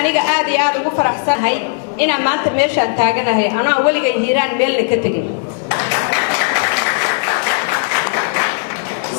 aniga aad iyo aad ugu faraxsanahay inaan maanta meeshaan taaganahay. Anaa weligay hiiraan meelna ka tegin.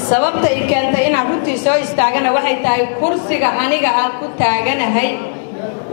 Sababta i keentay inaan runtii soo istaagana waxay tahay kursiga aniga aan ku taaganahay.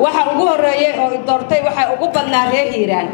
Waxa ugu horreeyey oo i doortay waxaa ugu badnaa reer hiiraan.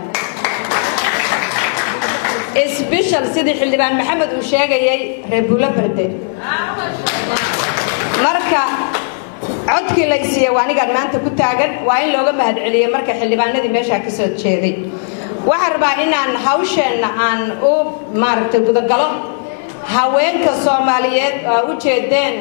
Sbeshal sidii xildhibaan maxamed uu sheegayay reer buulo berde. Marka codkii lay siiye waa anigaan maanta ku taagan waa in looga mahadceliyey marka xildhibaanadii meeshaa ka soo jeeday. Waxaan rabaa inaan hawsheenna aan u maaragtay gudagalo haweenka soomaaliyeed oo u jeedeen.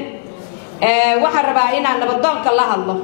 Waxaan rabaa inaan nabadoonka la hadlo.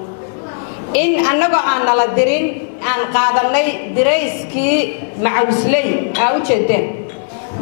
In annagoo aan nala dirin aan qaadanay dirayskii macawisley aa u jeedeen.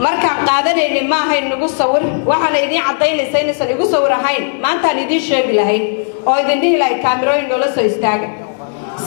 Markaan qaadanayni ma ahayn nagu sawir. Waxaana idiin caddaynaysa inaysan igu sawir ahayn. Maantaan idiin sheegi lahayd oo idin dhihi lahayd kaamirooyin noola soo istaaga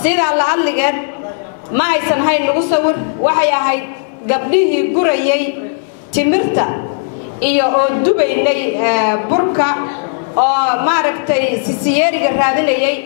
sidaa la hadligeed ma aysan hayn nagu sawir. Waxay ahayd gabdhihii gurayay timirta iyo oo dubaynay burka oo maaragtay sisiyeeriga raadinayay.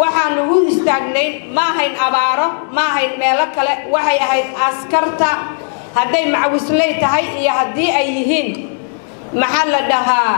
Waxaanu u istaagnayn ma ahayn abaaro ma ahayn meelo kale. Waxay ahayd askarta. Hadday macawisley tahay iyo haddii ay yihiin maxaa la dhahaa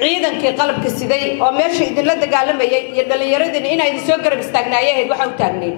ciidankii qalabka siday oo meesha idinla dagaalamayay iyo dhallinyaradiina inaa idin soo garab istaagnaayay ahayd waxaa u taagnayn.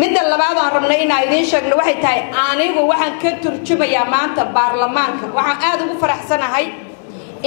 Midda labaad aan rabnay inaa idiin sheegno waxay tahay anigu waxaan ka turjumayaa maanta baarlamaanka. Waxaan aad ugu faraxsanahay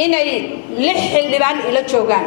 inay lix xildhibaan ila joogaan.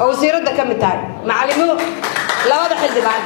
Oo wasiiradda ka mid tahay macalimo labada xildhibaan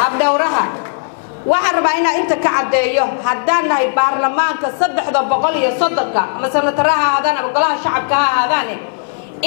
habdhowraha waxaan rabaa inaan inta ka caddeeyo haddaan nahay baarlamaanka saddexda boqol iyo soddonka ama sanatara ha ahaadaan ama golaha shacabka ha ahaadaane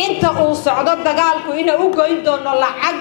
inta uu socdo dagaalku inaan u goyn doono lacag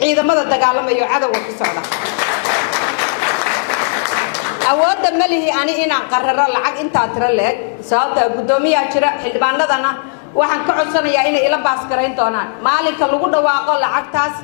ciidamada dagaalamayo cadowga ku socda. Awoodda ma lihi ani inaan qararo lacag intaa tiro leeg sababta guddoomiyaa jira xildhibaanadana waxaan ka codsanayaa inay ila baasgarayn doonaan. Maalinka lagu dhawaaqo lacagtaas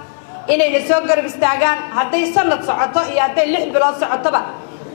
inayna soo garab istaagaan. Hadday sanad socoto iyo hadday lix bilood socotoba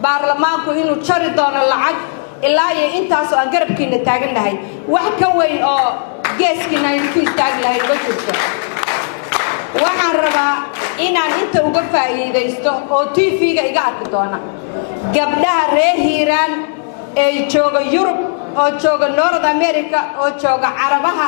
baarlamaanku inuu jari doono lacag ilaa iyo intaasoo aan garabkiina taagan lahay wax ka weyn oo geeskiina aynu ku istaagi lahayn ma jirto. Waxaan rabaa inaan inta uga faa'iidaysto oo t v-ga iga arki doona. Gabdhaha reer hiiraan ee jooga yurub oo jooga north america oo jooga carabaha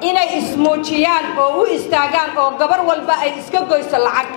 inay ismuujiyaan oo u istaagaan oo gabar walba ay iska goyso lacag.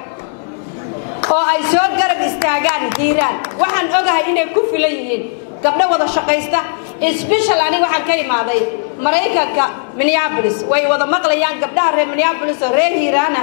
Oo ay soo garab istaagaan hiiraan waxaan ogahay inay ku filan yihiin. Gabdho wada shaqaysta. Sbeshal aniga waxaan ka imaaday maraykanka minneabolis way wada maqlayaan gabdhaha reer minneabolis oo reer hiiraana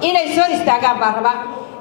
inay soo istaagaan baan rabaa.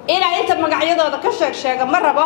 Inaa inta magacyadooda ka sheeg sheega ma rabo.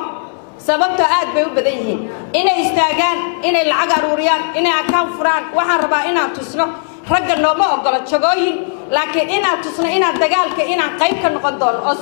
Sababtoo aad bay u badan yihiin. Inay istaagaan inay lacag aruuriyaan inay akaan furaan. Waxaan rabaa inaan tusno ragga nooma ogolo jagooyin laakiin inaan tusno inaan dagaalka inaan qayb ka noqon doono oo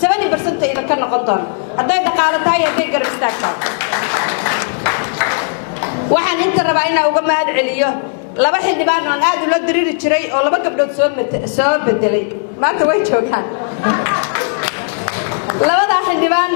sabani barsanta ida ka noqon doono hadday dhaqaalo tahay hadday garab istaag waxaan inta rabaa inaan uga mahad celiyo. Laba xildhibaan oon aad ula diriiri jiray oo laba gabdhood soo bedelay maanta way joogaan. Labadaa xildhibaan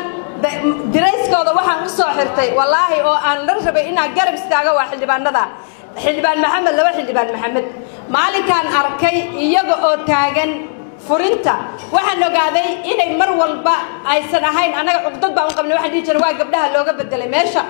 dirayskooda waxaan u soo xirtay wallaahi oo aan la rabay inaan garab istaago waa xildhibaanada. Xildhibaan maxamed laba xildhibaan maxamed maalinkaan arkay iyaga oo taagan furinta. Waxaan ogaaday inay mar walba aysan ahayn annaga cugdad baan u qabnay waxaan dhihi jiray waa gabdhaha looga bedelay meesha.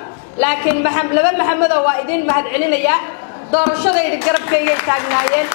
Laakiin laba maxamedoo waa idin mahad celinayaa doorashadayda garabkaygay taagnaayeen.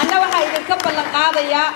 Anna waxaa idinka ballan qaadayaa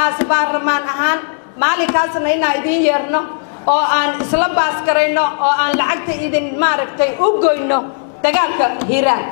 aas baarlamaan ahaan. Maalinkaasna inaan idiin yeerno oo aan isla baasgarayno oo aan lacagta idin maaragtay u goyno dagaalka hiiraan.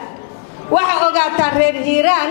Waxaa ogaataan reer hiiraan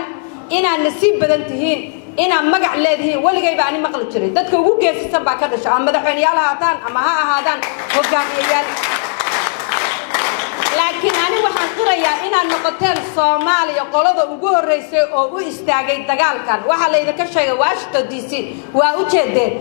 inaad nasiib badan tihiin inaad magac leedihiin weligayba ani maqli jiray. Dadka ugu geesisan baa ka dhasha ama madaxweyneyaal ahaataan ama ha ahaadaan hogaamiyayaal laakiin ani waxaan qirayaa inaad noqoteen soomaaliya qolada ugu horreysay oo u istaagay dagaalkan. Waxaa laydinka sheegay washington d c. Waa u jeedeen.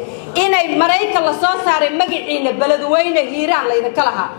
Inay maraykan la saaray magaciina beledweyne hiiraan laydinka lahaa.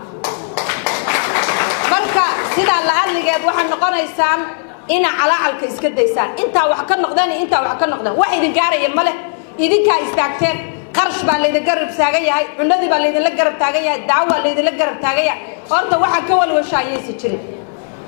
Marka sidaa la adligeed waxaad noqonaysaan ina calaacalka iska daysaan. Intaa wax ka noqdeen intaa wax ka noqdeen wax idin gaaraya male idinkaa istaagteen. Qarash baa laydin garab taagan yahay. Cunadii baa laydinla garab taagan yahay. Daawaa laydinla garab taagan yahay. Horta waxaa ka walwashaayaysa jirin.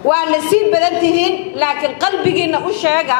Waa la sii badan tihiin laakiin qalbigiinna u sheega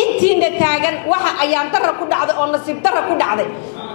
intiina taagan waxa ayaan darra ku dhacday oo nasiib darra ku dhacday.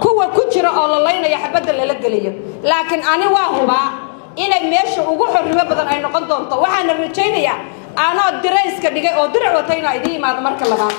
Kuwa ku jira oo la laynaya xabadda lala gelayo. Laakiin ani waa hubaa inay meesha ugu xorrimo badan ay noqon doonto. Waxaana rajaynayaa anoo dirayska dhigay oo dir watay inaa idin imaado marka labaad.